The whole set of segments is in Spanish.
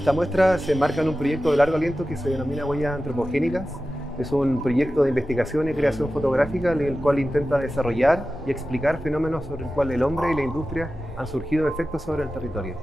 Esta muestra se enmarca en un proyecto de largo aliento que se denomina Huellas Antropogénicas. Es un proyecto de investigación y creación fotográfica en el cual intenta desarrollar y explicar fenómenos sobre el cual el hombre y la industria han surgido efectos sobre el territorio.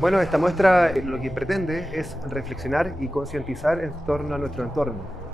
Bueno, esta muestra lo que pretende es reflexionar y concientizar en torno a nuestro entorno.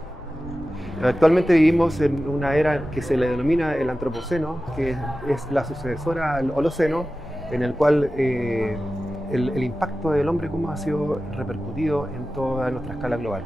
Actualmente vivimos en una era que se le denomina el antropoceno, que es la sucesora al holoceno, en el cual eh, el, impacto del hombre como ha sido repercutido en toda nuestra escala global.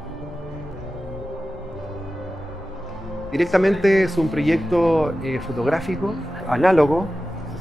Directamente es un proyecto eh, fotográfico análogo,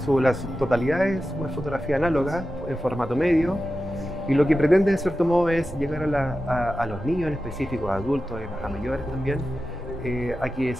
su, las totalidades es fotografía análoga en formato medio, y lo que pretende, en cierto modo, es llegar a, los niños en específico, a adultos, a mayores también, eh, a que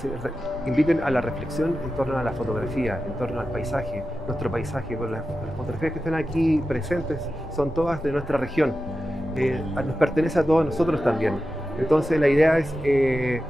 inviten a la reflexión en torno a la fotografía, en torno al paisaje, nuestro paisaje, porque las, fotografías que están aquí presentes son todas de nuestra región, eh, nos pertenece a todos nosotros también. Entonces la idea es, eh,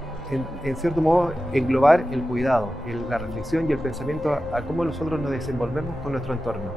en, cierto modo, englobar el cuidado, la reflexión y el pensamiento a cómo nosotros nos desenvolvemos con nuestro entorno.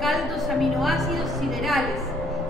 Caldos aminoácidos siderales,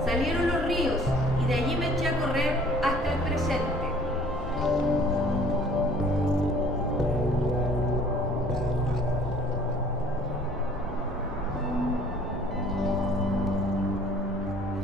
salieron los ríos y de allí me eché a correr hasta el presente.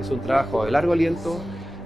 Es un trabajo de largo aliento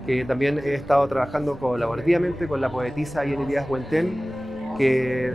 que también he estado trabajando colaborativamente con la poetisa Díaz Huentén, que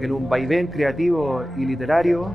en un vaivén creativo y literario,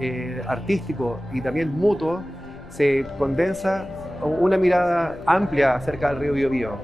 eh, artístico y también mutuo, se condensa una mirada amplia acerca del río Biobío,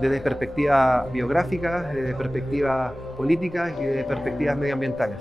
desde perspectivas biográficas, desde perspectivas políticas y desde perspectivas medioambientales.